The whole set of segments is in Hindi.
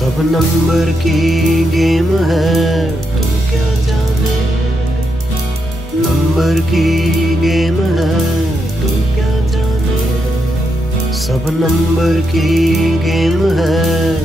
सब नंबर की गेम है तू क्या जाने? नंबर की गेम है तू क्या जाने? सब नंबर की गेम है।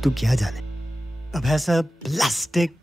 तू क्या जाने? अब है सब प्लास्टिक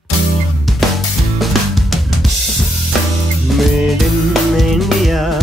मेड इन इंडिया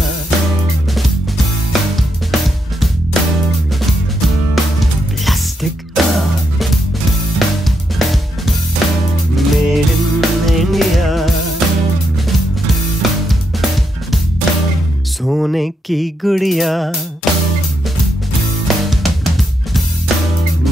सोने की गुड़िया।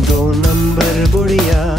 दो नंबर बुढ़िया।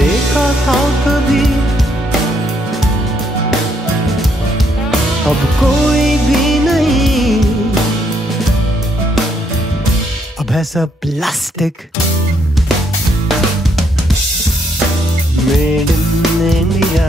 देखा था कभी। अब कोई भी नहीं। अब है सब plastic made in India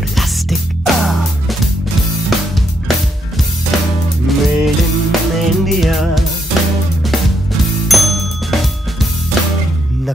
plastic made in India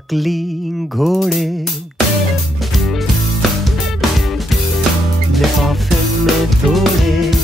नकली घोड़े। लिफाफे में तोड़े।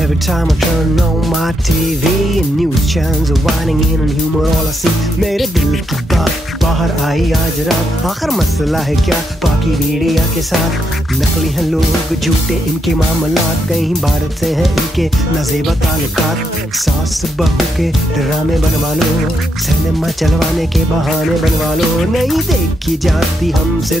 Time I turn on my TV and news channels are whining in on humor, all I see मेरे दिल की बात बाहर आई आज रात आखिर मसला है क्या बाकी मीडिया के साथ नकली हैं लोग झूठे इनके मामलात कहीं भारत से हैं इनके नजेबा ताल्लुकात सास बहू के ड्रामे बनवा लो सिनेमा चलवाने के बहाने बनवा लो नहीं देखी जाती हमसे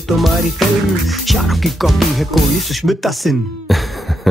तुम्हारी फ़िल्म शाहरुख की कॉपी है कोई सुष्मिता सिंह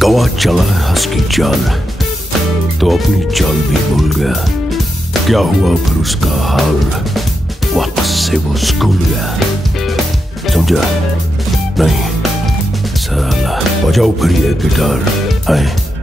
गवा चला हंस की चाल तो अपनी चाल भी भूल गया। क्या हुआ फिर उसका हाल? वापस से वो स्कूल गया। समझा? नहीं साला बजाओ फिर ये गिटार। आए।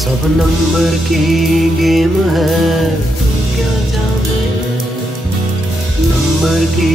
सब नंबर की गेम है। नंबर की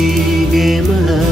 गेम है।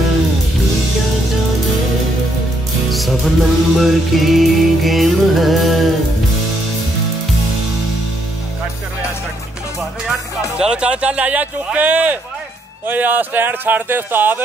सब नंबर की गेम है। चलो चल चल ले जा चुप के ओ यार स्टैंड छाड़ दे उस्ताद।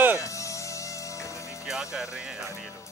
क्या कर रहे हैं यार ये लोग?